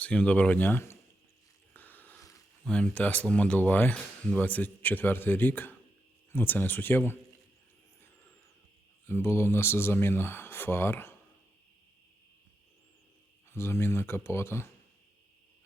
Всім доброго дня. Маємо Tesla Model Y 24 рік. Ну, це не суттєво. Була у нас заміна фар. Заміна капота.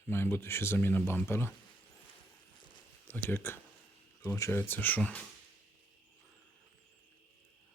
Має бути ще заміна бампера. Так як виходить, що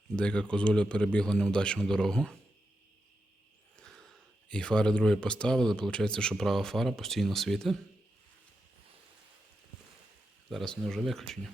деяка козуля перебігла невдачну дорогу. І фари другі поставили. Получається, що права фара постійно світить. Зараз вони вже виключені.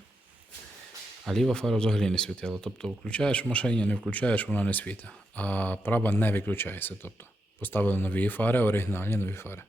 А ліва фара взагалі не світила. Тобто включаєш в машині, не включаєш, вона не світить. А права не виключається. Тобто поставили нові фари, оригінальні нові фари.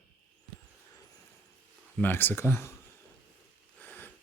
Мексика.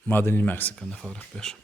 Мадені Мексика на фарах пише.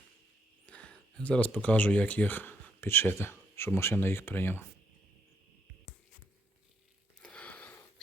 Я зараз покажу, як їх підшити, щоб машина їх прийняла.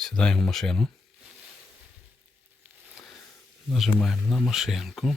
Сідаємо в машину. Нажимаємо на машинку.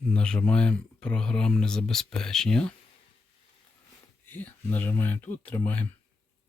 Нажимаємо програмне забезпечення. І нажимаємо тут, тримаємо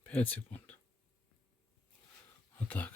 5 секунд. Отак.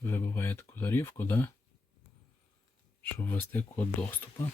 Вибиває таку тарівку, да? щоб ввести код доступу.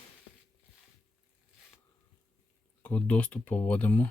Код доступу вводимо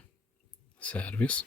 сервіс.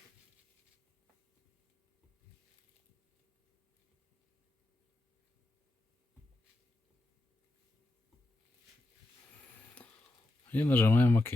І нажимаємо ОК.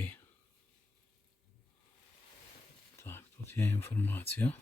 Так, тут є інформація.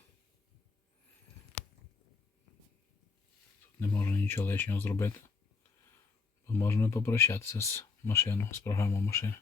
Тут не можна нічого лишнього зробити. Бо можна попрощатися з машиною, з програмою машини.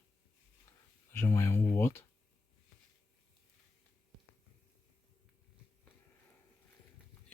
Нажимаємо ввод.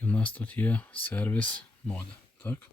І в нас тут є сервіс мода, так?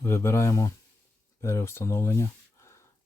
Вибираємо переустановлення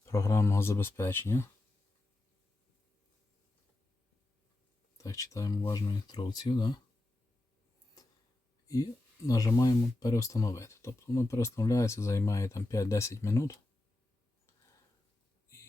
програмного забезпечення. Так, читаємо уважно інструкцію, да? І нажимаємо переустановити. Тобто воно переустановляється, займає там 5-10 минут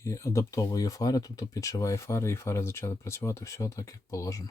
і адаптовує фари, тобто підшиває фари і фари почали працювати все так, як положено.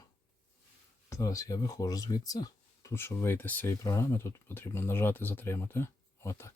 Зараз я виходжу звідси. Тут, щоб вийти з цієї програми, тут потрібно нажати затримати. Отак.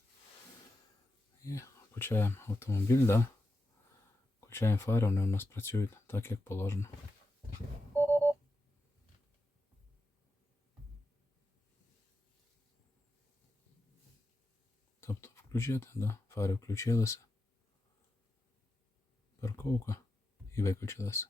І включаємо автомобіль, да? включаємо фари, вони у нас працюють так, як положено. Тобто включити, да? фари включилися парковка і виключилася.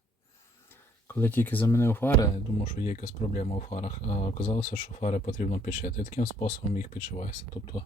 Коли тільки замінив фари, я думав, що є якась проблема у фарах, а оказалося, що фари потрібно підшити. І таким способом їх підшивається. Тобто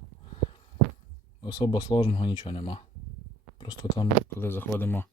особо сложного нічого нема. Просто там, коли заходимо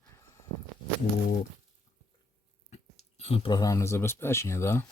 у програмне забезпечення, да,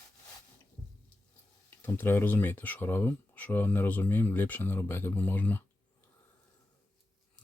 там треба розуміти, що робимо, що не розуміємо, ліпше не робити, бо можна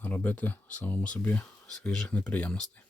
наробити самому собі свіжих неприємностей.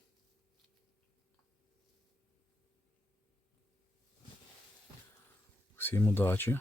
Всім удачі.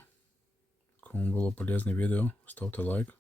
Кому було полезне відео, ставте лайк.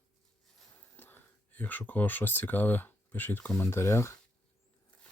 Якщо когось щось цікаве, пишіть в коментарях.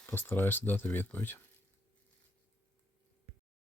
Постараюся дати відповідь.